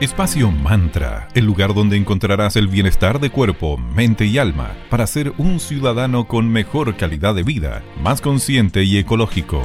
Espacio Mantra, el lugar donde encontrarás el bienestar de cuerpo, mente y alma para ser un ciudadano con mejor calidad de vida, más consciente y ecológico.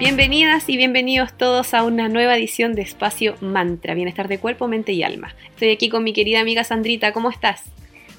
Bienvenidas y bienvenidos todos a una nueva edición de Espacio Mantra, bienestar de cuerpo, mente y alma. Estoy aquí con mi querida amiga Sandrita, ¿cómo estás?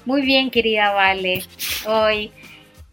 Muy bien, querida Vale. Hoy,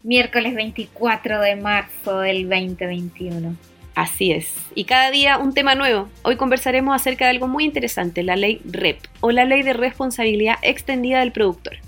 miércoles 24 de marzo del 2021. Así es. Y cada día un tema nuevo. Hoy conversaremos acerca de algo muy interesante, la ley REP o la ley de responsabilidad extendida del productor.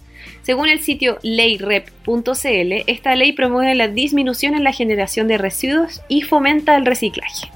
Según el sitio leyrep.cl, esta ley promueve la disminución en la generación de residuos y fomenta el reciclaje.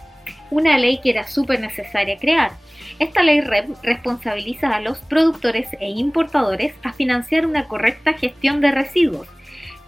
Una ley que era súper necesaria crear. Esta ley REP responsabiliza a los productores e importadores a financiar una correcta gestión de residuos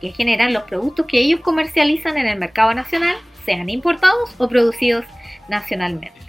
que generan los productos que ellos comercializan en el mercado nacional sean importados o producidos nacionalmente.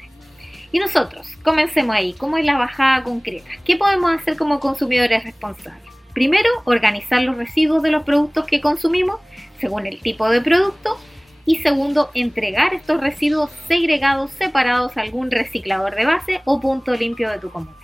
Y nosotros, comencemos ahí, ¿cómo es la bajada concreta? ¿Qué podemos hacer como consumidores responsables? Primero, organizar los residuos de los productos que consumimos según el tipo de producto. Y segundo, entregar estos residuos segregados, separados a algún reciclador de base o punto limpio de tu comuna.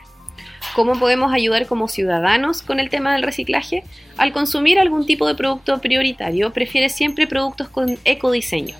¿Cómo podemos ayudar como ciudadanos con el tema del reciclaje? Al consumir algún tipo de producto prioritario, prefiere siempre productos con ecodiseño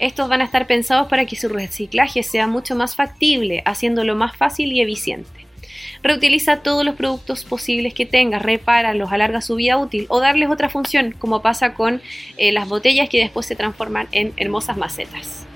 estos van a estar pensados para que su reciclaje sea mucho más factible, haciéndolo más fácil y eficiente. Reutiliza todos los productos posibles que tengas, repáralos, alarga su vida útil o darles otra función, como pasa con eh, las botellas que después se transforman en hermosas macetas.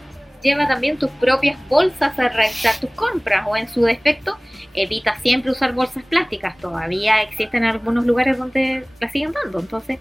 Lleva también tus propias bolsas a realizar tus compras o en su defecto evita siempre usar bolsas plásticas. Todavía existen algunos lugares donde las siguen dando, entonces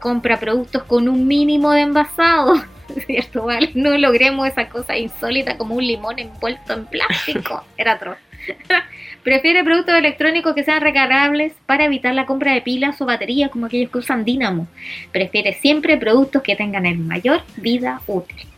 compra productos con un mínimo de envasado, ¿cierto? Vale? No logremos esa cosa insólita como un limón envuelto en plástico. Era atroz. Prefiere productos electrónicos que sean recargables para evitar la compra de pilas o baterías como aquellos que usan dínamo. Prefiere siempre productos que tengan el mayor vida útil.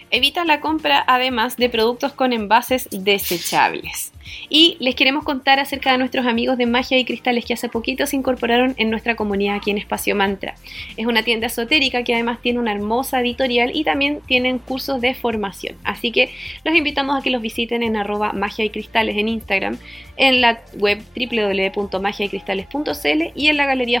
Evita la compra además de productos con envases desechables. Y les queremos contar acerca de nuestros amigos de Magia y Cristales que hace poquito se incorporaron en nuestra comunidad aquí en Espacio Mantra. Es una tienda esotérica que además tiene una hermosa editorial y también tienen cursos de formación. Así que los invitamos a que los visiten en arroba magia y cristales en Instagram, en la web www.magiaycristales.cl y en la Galería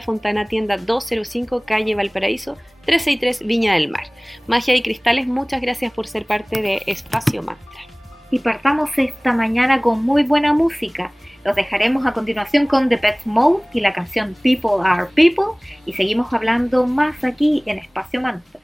Fontana Tienda 205 Calle Valparaíso 363 Viña del Mar. Magia y Cristales, muchas gracias por ser parte de Espacio Mantra y partamos esta mañana con muy buena música. Los dejaremos a continuación con The Pet Mode y la canción People Are People y seguimos hablando más aquí en Espacio Mantra.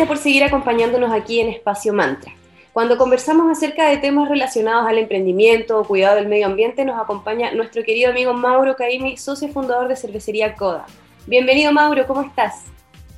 Gracias por seguir acompañándonos aquí en Espacio Mantra. Cuando conversamos acerca de temas relacionados al emprendimiento o cuidado del medio ambiente, nos acompaña nuestro querido amigo Mauro Caimi, socio fundador de Cervecería Coda. Bienvenido Mauro, ¿cómo estás?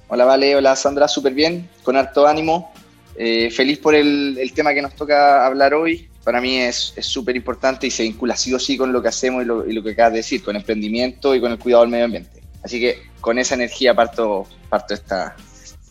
Hola Vale, hola Sandra, súper bien, con harto ánimo. Eh, feliz por el, tema que nos toca hablar hoy. Para mí es súper importante y se vincula sí o sí con lo que hacemos y lo, y lo que acabas de decir, con emprendimiento y con el cuidado del medio ambiente. Así que con esa energía parto, parto esta,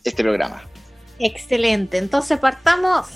este programa. Excelente, entonces partamos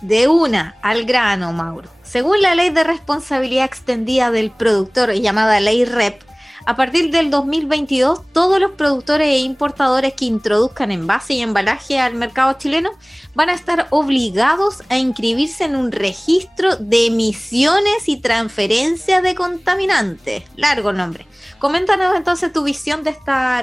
de una al grano, Mauro. Según la ley de responsabilidad extendida del productor llamada ley REP, a partir del 2022, todos los productores e importadores que introduzcan envase y embalaje al mercado chileno van a estar obligados a inscribirse en un registro de emisiones y transferencia de contaminantes. Largo nombre. Coméntanos entonces tu visión de esta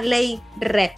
ley REP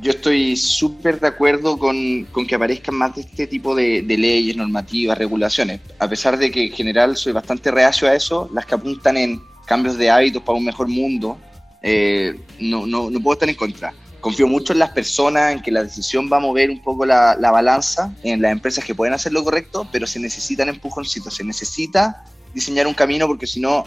yo estoy súper de acuerdo con, que aparezcan más de este tipo de, leyes, normativas, regulaciones. A pesar de que en general soy bastante reacio a eso, las que apuntan en cambios de hábitos para un mejor mundo, eh, no, no, no, puedo estar en contra. Confío mucho en las personas, en que la decisión va a mover un poco la, la balanza, en las empresas que pueden hacer lo correcto, pero se necesitan empujoncitos, se necesita diseñar un camino porque si no,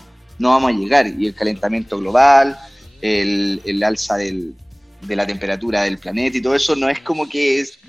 no vamos a llegar. Y el calentamiento global, el, el alza del, de la temperatura del planeta y todo eso, no es como que es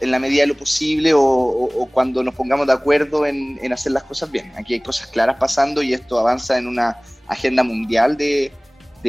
en la medida de lo posible o, cuando nos pongamos de acuerdo en, hacer las cosas bien. Aquí hay cosas claras pasando y esto avanza en una agenda mundial de,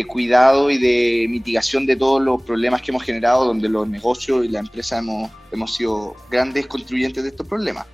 cuidado y de mitigación de todos los problemas que hemos generado, donde los negocios y la empresa hemos, hemos sido grandes contribuyentes de estos problemas,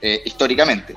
eh, históricamente.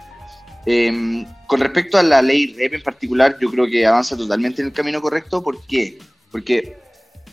Em, con respecto a la ley REP en particular, yo creo que avanza totalmente en el camino correcto. ¿Por qué? Porque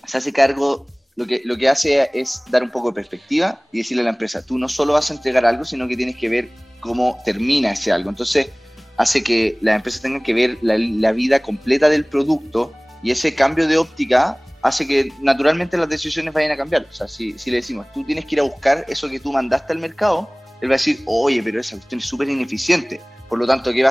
se hace cargo, lo que, lo que hace es dar un poco de perspectiva y decirle a la empresa, tú no solo vas a entregar algo, sino que tienes que ver cómo termina ese algo. Entonces, hace que la empresa tenga que ver la, vida completa del producto y ese cambio de óptica hace que naturalmente las decisiones vayan a cambiar. O sea, si, si le decimos, tú tienes que ir a buscar eso que tú mandaste al mercado, él va a decir, oye, pero esa cuestión es súper ineficiente. Por lo tanto, ¿qué va a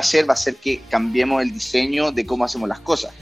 hacer? Va a hacer que cambiemos el diseño de cómo hacemos las cosas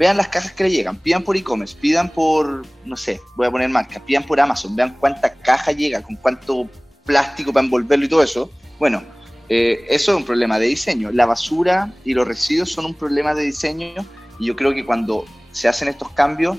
vean las cajas que le llegan, pidan por e-commerce, pidan por, no sé, voy a poner marca, pidan por Amazon, vean cuánta caja llega, con cuánto plástico para envolverlo y todo eso. Bueno, eh, eso es un problema de diseño. La basura y los residuos son un problema de diseño y yo creo que cuando se hacen estos cambios,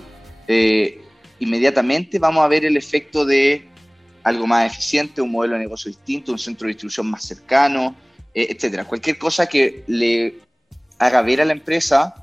eh, inmediatamente vamos a ver el efecto de algo más eficiente, un modelo de negocio distinto, un centro de distribución más cercano, eh, etcétera. Cualquier cosa que le haga ver a la empresa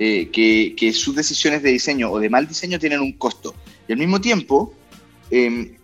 eh, que, sus decisiones de diseño o de mal diseño tienen un costo. Y al mismo tiempo, em,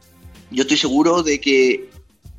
yo estoy seguro de que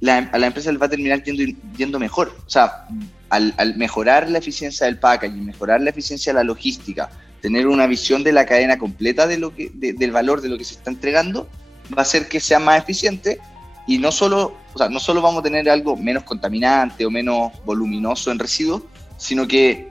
a la empresa le va a terminar yendo, mejor. O sea, al, mejorar la eficiencia del packaging, mejorar la eficiencia de la logística, tener una visión de la cadena completa de lo que, del valor de lo que se está entregando, va a hacer que sea más eficiente y no solo, o sea, no solo vamos a tener algo menos contaminante o menos voluminoso en residuos, sino que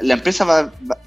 la empresa va, va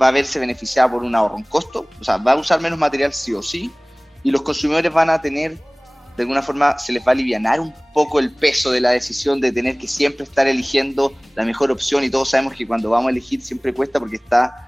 a verse beneficiada por un ahorro en costo, o sea, va a usar menos material sí o sí, y los consumidores van a tener, de alguna forma, se les va a aliviar un poco el peso de la decisión de tener que siempre estar eligiendo la mejor opción, y todos sabemos que cuando vamos a elegir siempre cuesta porque está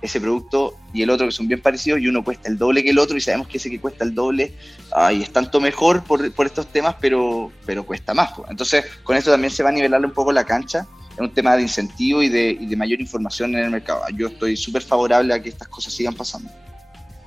ese producto y el otro que son bien parecidos y uno cuesta el doble que el otro y sabemos que ese que cuesta el doble ay, es tanto mejor por, por estos temas, pero, pero cuesta más. Entonces, con esto también se va a nivelar un poco la cancha es un tema de incentivo y de, y de mayor información en el mercado. Yo estoy súper favorable a que estas cosas sigan pasando.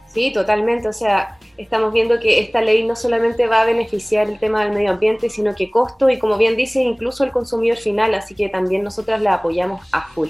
Sí, totalmente. O sea, estamos viendo que esta ley no solamente va a beneficiar el tema del medio ambiente, sino que costo y, como bien dice, incluso el consumidor final. Así que también nosotras la apoyamos a full.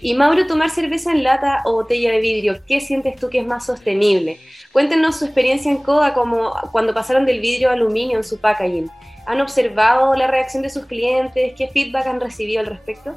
Y Mauro, tomar cerveza en lata o botella de vidrio, ¿qué sientes tú que es más sostenible? Cuéntenos su experiencia en CODA, como cuando pasaron del vidrio a aluminio en su packaging. ¿Han observado la reacción de sus clientes? ¿Qué feedback han recibido al respecto?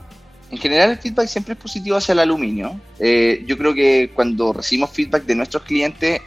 En general el feedback siempre es positivo hacia el aluminio. Eh, yo creo que cuando recibimos feedback de nuestros clientes,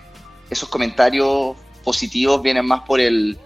esos comentarios positivos vienen más por el,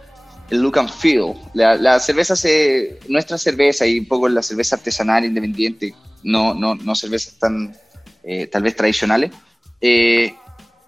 look and feel. La, cerveza, se, nuestra cerveza y un poco la cerveza artesanal independiente, no, no, no cervezas tan eh, tal vez tradicionales, eh,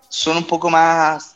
son un poco más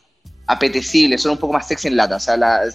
apetecibles, son un poco más sexy en lata, o sea,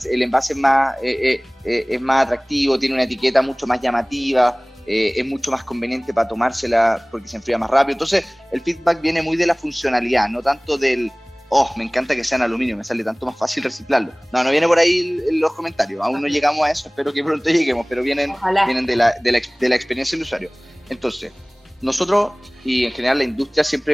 el envase es más, eh, eh, eh, es más atractivo, tiene una etiqueta mucho más llamativa, es mucho más conveniente para tomársela porque se enfría más rápido. Entonces, el feedback viene muy de la funcionalidad, no tanto del, oh, me encanta que sean aluminio, me sale tanto más fácil reciclarlo. No, no viene por ahí en los comentarios, aún no llegamos a eso, espero que pronto lleguemos, pero vienen, vienen de, la, de, la, de la experiencia del usuario. Entonces, nosotros y en general la industria siempre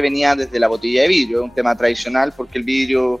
venía desde la botella de vidrio, es un tema tradicional porque el vidrio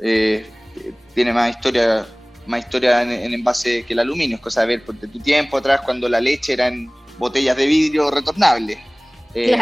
eh, tiene más historia más historia en, envase que el aluminio, es cosa de ver de tu tiempo atrás cuando la leche era en botellas de vidrio retornables, eh,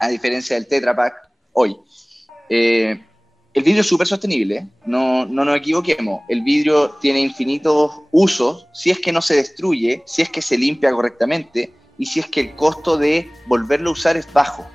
a diferencia del Tetra Pak hoy. Eh, el vidrio es súper sostenible, no, no nos equivoquemos. El vidrio tiene infinitos usos si es que no se destruye, si es que se limpia correctamente y si es que el costo de volverlo a usar es bajo.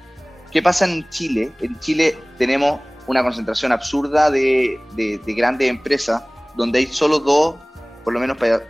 ¿Qué pasa en Chile? En Chile tenemos una concentración absurda de, de, grandes empresas donde hay solo dos, por lo menos para,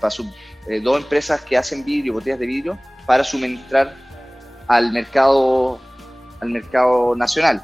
eh, dos empresas que hacen vidrio, botellas de vidrio, para suministrar al mercado, al mercado nacional.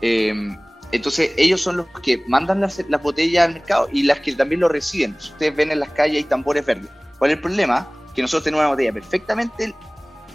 Eh, entonces ellos son los que mandan las, botellas al mercado y las que también lo reciben. ustedes ven en las calles hay tambores verdes. ¿Cuál es el problema? Que nosotros tenemos una botella perfectamente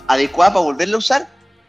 adecuada para volverla a usar,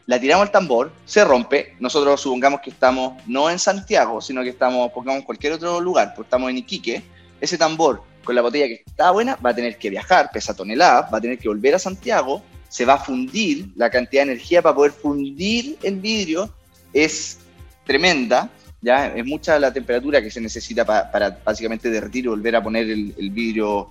la tiramos al tambor, se rompe, nosotros supongamos que estamos no en Santiago, sino que estamos, pongamos en cualquier otro lugar, porque estamos en Iquique, ese tambor con la botella que está buena va a tener que viajar, pesa toneladas, va a tener que volver a Santiago, se va a fundir, la cantidad de energía para poder fundir el vidrio es tremenda, ya es mucha la temperatura que se necesita para básicamente derretir y volver a poner el, vidrio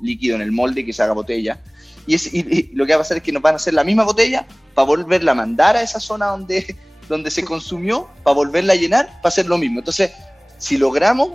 líquido en el molde que se haga botella. Y, es, lo que va a pasar es que nos van a hacer la misma botella para volverla a mandar a esa zona donde, donde se consumió, para volverla a llenar, para hacer lo mismo. Entonces, si logramos,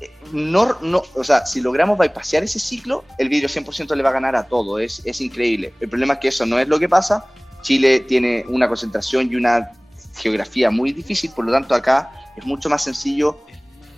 eh, no, no, o sea, si logramos bypassear ese ciclo, el vidrio 100% le va a ganar a todo. Es, es increíble. El problema es que eso no es lo que pasa. Chile tiene una concentración y una geografía muy difícil, por lo tanto acá es mucho más sencillo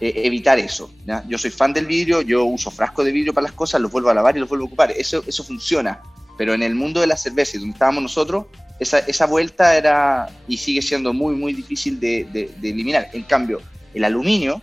eh, evitar eso. Yo soy fan del vidrio, yo uso frasco de vidrio para las cosas, los vuelvo a lavar y los vuelvo a ocupar. Eso, eso funciona. Pero en el mundo de la cerveza, donde estábamos nosotros, esa, esa vuelta era y sigue siendo muy, muy difícil de, de, eliminar. En cambio, el aluminio,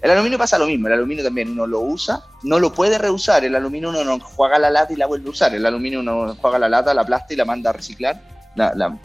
el aluminio pasa lo mismo. El aluminio también uno lo usa, no lo puede reusar. El aluminio uno no juega la lata y la vuelve a usar. El aluminio uno juega la lata, la aplasta y la manda a reciclar.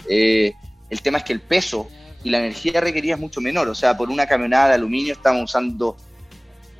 Eh, el tema es que el peso y la energía requerida es mucho menor. O sea, por una camionada de aluminio estamos usando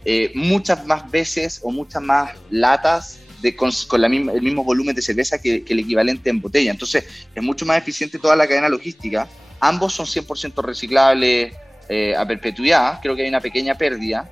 eh, muchas más veces o muchas más latas de, con, la misma, el mismo volumen de cerveza que, el equivalente en botella. Entonces, es mucho más eficiente toda la cadena logística. Ambos son 100% reciclables eh, a perpetuidad. Creo que hay una pequeña pérdida.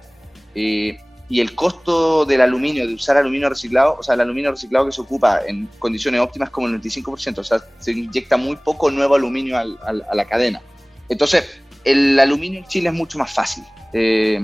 Eh, y el costo del aluminio, de usar aluminio reciclado, o sea, el aluminio reciclado que se ocupa en condiciones óptimas como el 95%, o sea, se inyecta muy poco nuevo aluminio a la cadena. Entonces, el aluminio en Chile es mucho más fácil. Eh,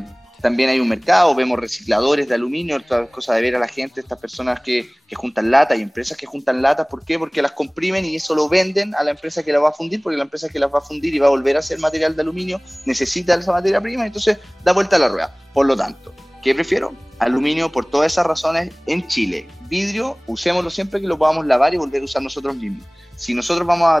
también hay un mercado, vemos recicladores de aluminio, otra cosa de ver a la gente, estas personas que, juntan latas y empresas que juntan latas, ¿por qué? Porque las comprimen y eso lo venden a la empresa que las va a fundir, porque la empresa que las va a fundir y va a volver a hacer material de aluminio necesita esa materia prima, entonces da vuelta a la rueda. Por lo tanto, ¿qué prefiero? Aluminio por todas esas razones en Chile. Vidrio, usémoslo siempre que lo podamos lavar y volver a usar nosotros mismos. Si nosotros vamos a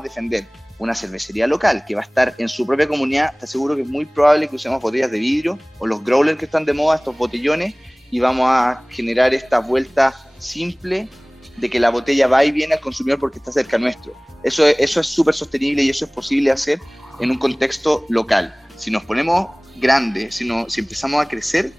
defender una cervecería local que va a estar en su propia comunidad, te aseguro que es muy probable que usemos botellas de vidrio o los growlers que están de moda, estos botellones, y vamos a generar esta vuelta simple de que la botella va y viene al consumidor porque está cerca nuestro. Eso, eso es súper sostenible y eso es posible hacer en un contexto local. Si nos ponemos grandes, si, si empezamos a crecer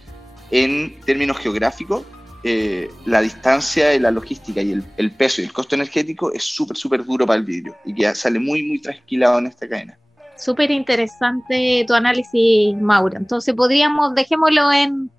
en términos geográficos, eh, la distancia y la logística y el, peso y el costo energético es súper, súper duro para el vidrio y que sale muy, muy trasquilado en esta cadena. Súper interesante tu análisis, Mauro. Entonces podríamos, dejémoslo en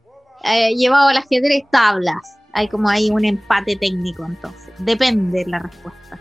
eh, llevado al ajedrez tablas. Hay como ahí un empate técnico entonces. Depende la respuesta.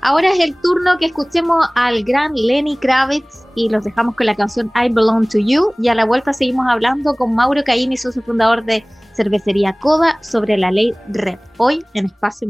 Ahora es el turno que escuchemos al gran Lenny Kravitz y los dejamos con la canción I Belong to You. Y a la vuelta seguimos hablando con Mauro Caín y socio fundador de Cervecería Coda sobre la ley REP. Hoy en Espacio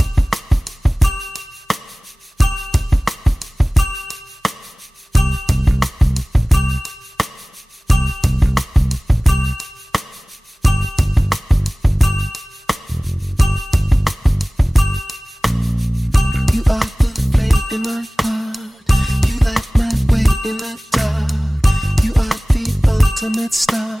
ultimate star.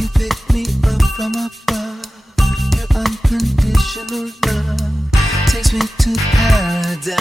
You picked me up from above. Your unconditional love takes me to paradise.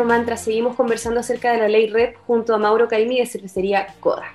Mantra. Seguimos conversando acerca de la ley REP junto a Mauro Caimi de Cervecería Coda.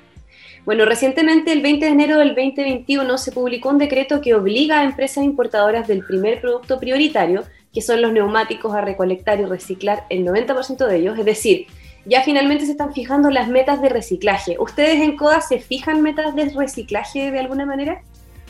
Bueno, recientemente, el 20 de enero del 2021, se publicó un decreto que obliga a empresas importadoras del primer producto prioritario, que son los neumáticos, a recolectar y reciclar el 90% de ellos. Es decir, ya finalmente se están fijando las metas de reciclaje. ¿Ustedes en CODA se fijan metas de reciclaje de alguna manera?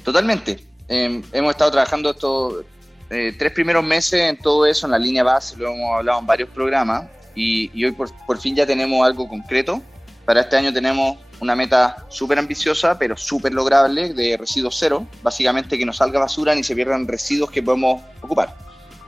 Totalmente. Em, hemos estado trabajando esto, eh, tres primeros meses en todo eso, en la línea base, lo hemos hablado en varios programas y, hoy por, fin ya tenemos algo concreto. Para este año tenemos una meta súper ambiciosa, pero súper lograble, de residuos cero, básicamente que no salga basura ni se pierdan residuos que podemos ocupar.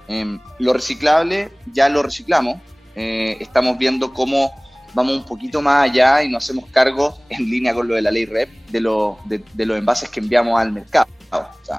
Eh, lo reciclable ya lo reciclamos, eh, estamos viendo cómo vamos un poquito más allá y nos hacemos cargo en línea con lo de la ley REP de, de, de los envases que enviamos al mercado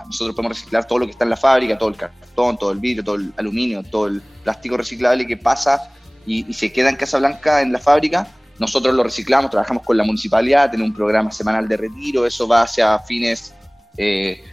nosotros podemos reciclar todo lo que está en la fábrica, todo el cartón, todo el vidrio, todo el aluminio, todo el plástico reciclable que pasa y, se queda en Casa Blanca en la fábrica. Nosotros lo reciclamos, trabajamos con la municipalidad, tenemos un programa semanal de retiro, eso va hacia fines eh,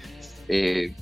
eh,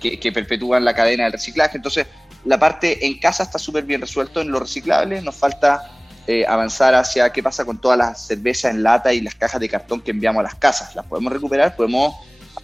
que, perpetúan la cadena del reciclaje. Entonces, la parte en casa está súper bien resuelto en lo reciclable, nos falta eh, avanzar hacia qué pasa con todas las cervezas en lata y las cajas de cartón que enviamos a las casas. ¿Las podemos recuperar? ¿Podemos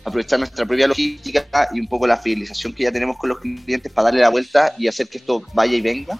aprovechar nuestra propia logística y un poco la fidelización que ya tenemos con los clientes para darle la vuelta y hacer que esto vaya y venga.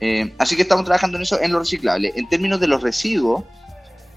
Eh, así que estamos trabajando en eso, en lo reciclable. En términos de los residuos,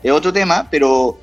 es otro tema, pero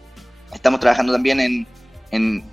estamos trabajando también en, en,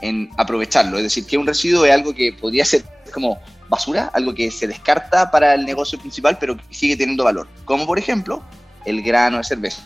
en aprovecharlo. Es decir, que un residuo es algo que podría ser como basura, algo que se descarta para el negocio principal, pero sigue teniendo valor. Como por ejemplo, el grano de cerveza,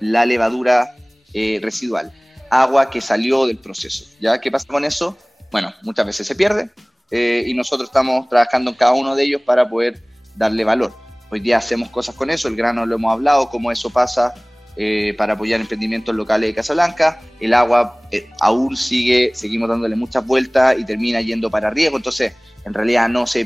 la levadura eh, residual agua que salió del proceso. ¿Ya qué pasa con eso? Bueno, muchas veces se pierde eh, y nosotros estamos trabajando en cada uno de ellos para poder darle valor. Hoy día hacemos cosas con eso, el grano lo hemos hablado, cómo eso pasa eh, para apoyar emprendimientos locales de Casablanca. El agua aún sigue, seguimos dándole muchas vueltas y termina yendo para riego, entonces en realidad no se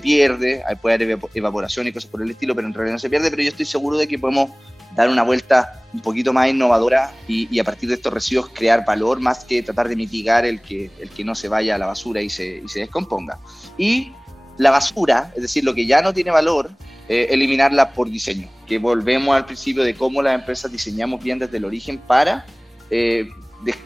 pierde, puede haber evaporación y cosas por el estilo, pero en realidad no se pierde, pero yo estoy seguro de que podemos dar una vuelta un poquito más innovadora y, a partir de estos residuos crear valor más que tratar de mitigar el que, el que no se vaya a la basura y se, se descomponga. Y la basura, es decir, lo que ya no tiene valor, eh, eliminarla por diseño, que volvemos al principio de cómo las empresas diseñamos bien desde el origen para, eh,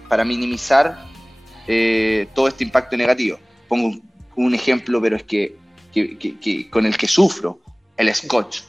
para minimizar eh, todo este impacto negativo. Pongo un, ejemplo, pero es que, con el que sufro, el scotch,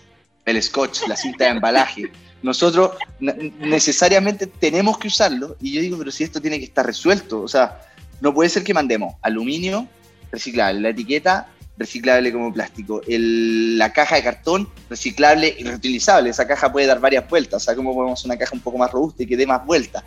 el scotch, la cinta de embalaje. Nosotros necesariamente tenemos que usarlo y yo digo, pero si esto tiene que estar resuelto, o sea, no puede ser que mandemos aluminio reciclable, la etiqueta reciclable como plástico, la caja de cartón reciclable y reutilizable, esa caja puede dar varias vueltas, o sea, cómo podemos una caja un poco más robusta y que dé más vueltas.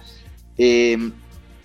Eh,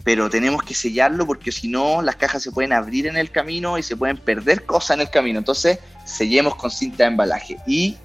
pero tenemos que sellarlo porque si no las cajas se pueden abrir en el camino y se pueden perder cosas en el camino. Entonces sellemos con cinta de embalaje y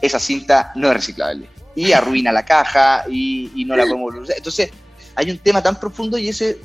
esa cinta no es reciclable y arruina la caja y, no la podemos volver. Entonces hay un tema tan profundo y ese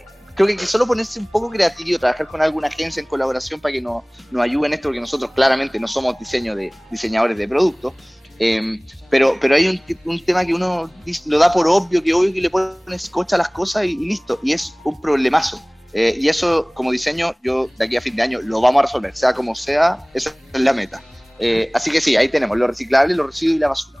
creo que solo ponerse un poco creativo, trabajar con alguna agencia en colaboración para que nos, nos ayuden en esto, porque nosotros claramente no somos diseño de, diseñadores de productos. Em, pero, pero hay un, un, tema que uno lo da por obvio, que obvio que le pones scotch a las cosas y, listo, y es un problemazo. Eh, y eso, como diseño, yo de aquí a fin de año lo vamos a resolver, sea como sea, esa es la meta. Eh, así que sí, ahí tenemos lo reciclable, los residuos y la basura.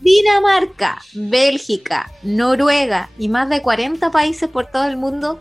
Dinamarca, Bélgica, Noruega y más de 40 países por todo el mundo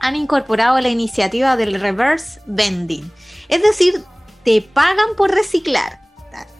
han incorporado la iniciativa del reverse vending. Es decir, te pagan por reciclar.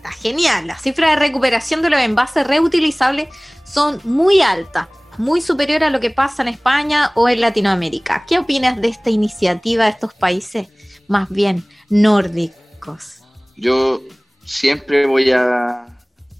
Está, genial. Las cifras de recuperación de los envases reutilizables son muy altas, muy superior a lo que pasa en España o en Latinoamérica. ¿Qué opinas de esta iniciativa de estos países más bien nórdicos? Yo siempre voy a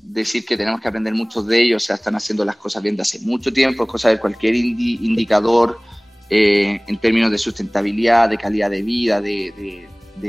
decir que tenemos que aprender muchos de ellos, o sea, están haciendo las cosas bien de hace mucho tiempo, cosas de cualquier indicador eh, en términos de sustentabilidad, de calidad de vida, de,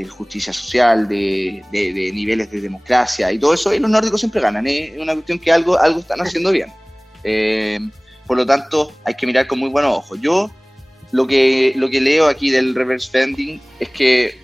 justicia social, de, niveles de democracia y todo eso, y los nórdicos siempre ganan. ¿eh? Es una cuestión que algo, algo están haciendo bien. Eh, por lo tanto, hay que mirar con muy buenos ojos. Yo lo que, lo que leo aquí del reverse vending es que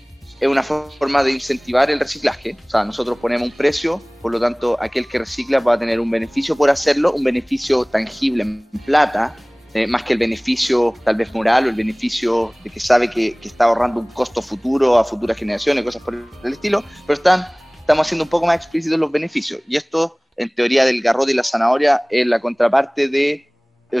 es una forma de incentivar el reciclaje. O sea, nosotros ponemos un precio, por lo tanto, aquel que recicla va a tener un beneficio por hacerlo, un beneficio tangible en plata, eh, más que el beneficio tal vez moral o el beneficio de que sabe que, está ahorrando un costo futuro a futuras generaciones, cosas por el estilo, pero están, estamos haciendo un poco más explícitos los beneficios. Y esto, en teoría del garrote y la zanahoria, es la contraparte de, o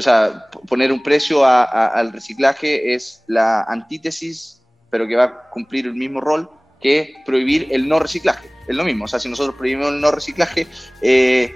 sea, poner un precio al reciclaje es la antítesis, pero que va a cumplir el mismo rol que prohibir el no reciclaje. Es lo mismo, o sea, si nosotros prohibimos el no reciclaje, eh,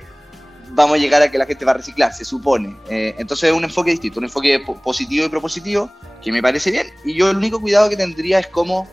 vamos a llegar a que la gente va a reciclar, se supone. Eh, entonces es un enfoque distinto, un enfoque positivo y propositivo, que me parece bien. Y yo el único cuidado que tendría es cómo...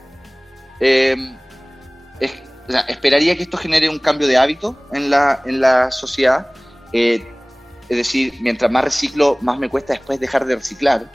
Eh, esperaría que esto genere un cambio de hábito en la, en la sociedad. Eh, es decir, mientras más reciclo, más me cuesta después dejar de reciclar.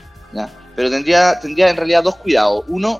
Pero tendría, tendría en realidad dos cuidados. Uno,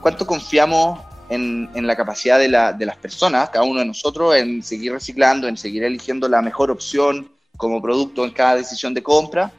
cuánto confiamos en, la capacidad de, las personas, cada uno de nosotros, en seguir reciclando, en seguir eligiendo la mejor opción como producto en cada decisión de compra,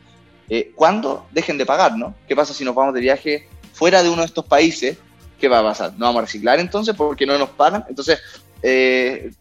eh, cuando dejen de pagar, ¿no? ¿Qué pasa si nos vamos de viaje fuera de uno de estos países? ¿Qué va a pasar? ¿No vamos a reciclar entonces porque no nos pagan? Entonces, eh,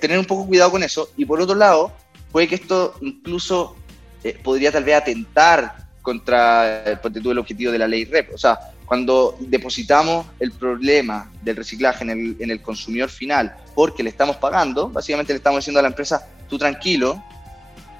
tener un poco cuidado con eso. Y por otro lado, puede que esto incluso eh, podría tal vez atentar contra el objetivo de la ley REP. O sea, cuando depositamos el problema del reciclaje en el, consumidor final porque le estamos pagando, básicamente le estamos diciendo a la empresa, tú tranquilo,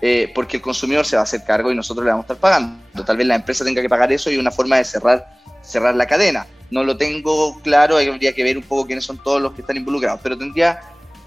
eh, porque el consumidor se va a hacer cargo y nosotros le vamos a estar pagando. Tal vez la empresa tenga que pagar eso y una forma de cerrar, cerrar la cadena. No lo tengo claro, habría que ver un poco quiénes son todos los que están involucrados, pero tendría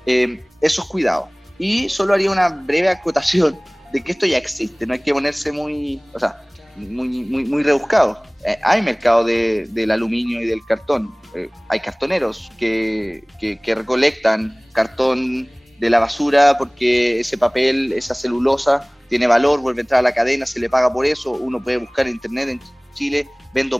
eh, esos cuidados. Y solo haría una breve acotación de que esto ya existe, no hay que ponerse muy, o sea, muy, muy, muy rebuscados. Eh, hay mercado de, del aluminio y del cartón. Eh, hay cartoneros que, que, recolectan cartón de la basura porque ese papel, esa celulosa tiene valor, vuelve a entrar a la cadena, se le paga por eso. Uno puede buscar en internet en Chile, vendo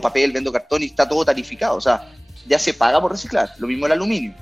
papel, vendo cartón y está todo tarificado. O sea, ya se paga por reciclar. Lo mismo el aluminio.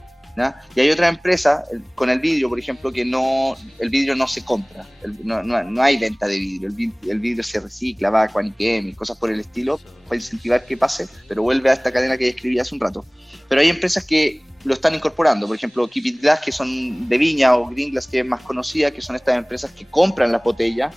Y hay otra empresa con el vidrio, por ejemplo, que no, el vidrio no se compra, no, no, hay venta de vidrio, el, vidrio, se recicla, va a Quaniquem y cosas por el estilo, para incentivar que pase, pero vuelve a esta cadena que escribí hace un rato. Pero hay empresas que lo están incorporando, por ejemplo, Keep It Glass, que son de Viña, o Green Glass, que es más conocida, que son estas empresas que compran la botella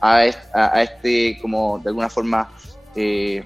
a, a, este, como de alguna forma, eh,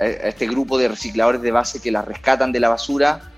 a este grupo de recicladores de base que la rescatan de la basura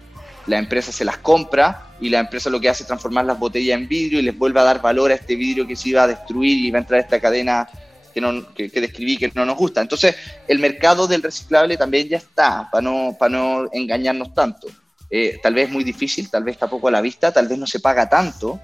la empresa se las compra y la empresa lo que hace es transformar las botellas en vidrio y les vuelve a dar valor a este vidrio que se iba a destruir y va a entrar esta cadena que, no, que, describí que no nos gusta. Entonces, el mercado del reciclable también ya está, para no, para no engañarnos tanto. Eh, tal vez es muy difícil, tal vez está poco a la vista, tal vez no se paga tanto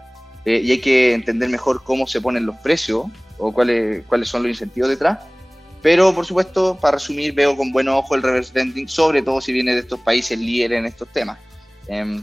eh, y hay que entender mejor cómo se ponen los precios o cuáles, cuáles son los incentivos detrás. Pero, por supuesto, para resumir, veo con buen ojo el reverse vending, sobre todo si viene de estos países líderes en estos temas. Em,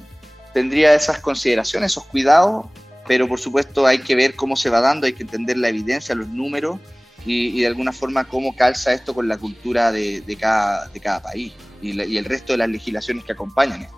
tendría esas consideraciones, esos cuidados, pero por supuesto hay que ver cómo se va dando, hay que entender la evidencia, los números y, de alguna forma cómo calza esto con la cultura de, cada, de cada, país y, el resto de las legislaciones que acompañan esto.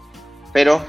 Pero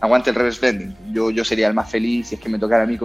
aguante el reverse vending. Yo, yo sería el más feliz si es que me tocara a mí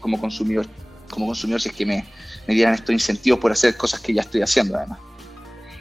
como consumidor, como consumidor si es que me, me dieran estos incentivos por hacer cosas que ya estoy haciendo además.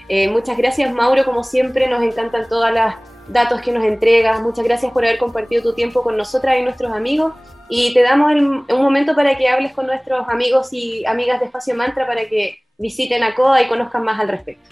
Eh, muchas gracias Mauro, como siempre nos encantan todas las datos que nos entregas. Muchas gracias por haber compartido tu tiempo con nosotras y nuestros amigos. Y te damos un momento para que hables con nuestros amigos y amigas de Espacio Mantra para que visiten a CODA y conozcan más al respecto.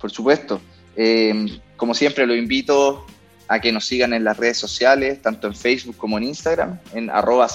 Por supuesto. Eh, como siempre, lo invito a que nos sigan en las redes sociales, tanto en Facebook como en Instagram, en arroba.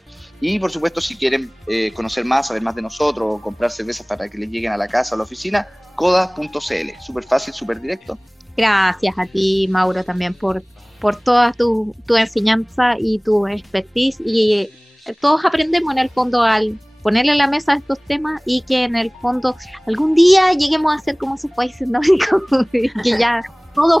Y por supuesto, si quieren eh, conocer más, saber más de nosotros o comprar cervezas para que les lleguen a la casa o a la oficina, coda.cl. Súper fácil, súper directo. Gracias a ti, Mauro, también por, por toda tu, enseñanza y tu expertise. Y eh, todos aprendemos en el fondo al ponerle a la mesa estos temas y que en el fondo algún día lleguemos a ser como esos países nórdicos, que ya todo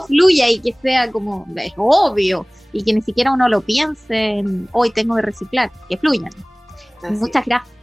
fluya y que sea como es obvio y que ni siquiera uno lo piense hoy tengo que reciclar, que fluyan. Muchas gracias.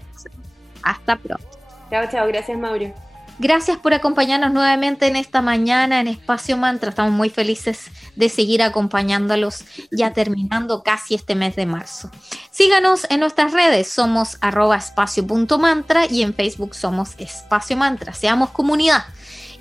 Hasta pronto. Chao, chao. Gracias, Mauro. Gracias por acompañarnos nuevamente en esta mañana en Espacio Mantra. Estamos muy felices de seguir acompañándolos ya terminando casi este mes de marzo. Síganos en nuestras redes, somos arroba espacio.mantra y en Facebook somos Espacio Mantra. Seamos comunidad.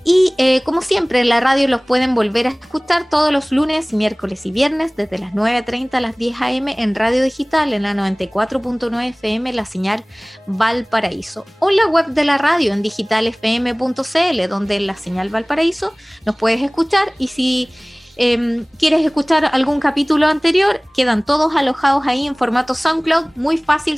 Y eh, como siempre, la radio los pueden volver a escuchar todos los lunes, miércoles y viernes desde las 9.30 a las 10 a.m. en radio digital en la 94.9 FM, la señal Valparaíso. O en la web de la radio en digitalfm.cl, donde la señal Valparaíso nos puedes escuchar. Y si em, quieres escuchar algún capítulo anterior, quedan todos alojados ahí en formato SoundCloud. Muy fácil,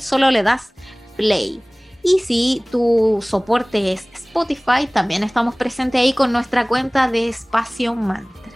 solo le das play. Y si tu soporte es Spotify, también estamos presentes ahí con nuestra cuenta de Espacio Mantra.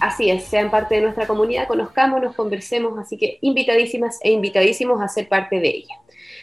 Así es, sean parte de nuestra comunidad, conozcámonos, conversemos, así que invitadísimas e invitadísimos a ser parte de ella.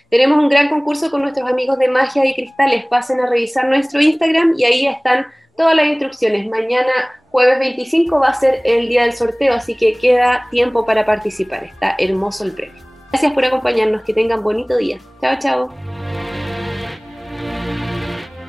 Tenemos un gran concurso con nuestros amigos de Magia y Cristales. Pasen a revisar nuestro Instagram y ahí están todas las instrucciones. Mañana, jueves 25, va a ser el día del sorteo, así que queda tiempo para participar. Está hermoso el premio. Gracias por acompañarnos, que tengan bonito día. Chao, chao.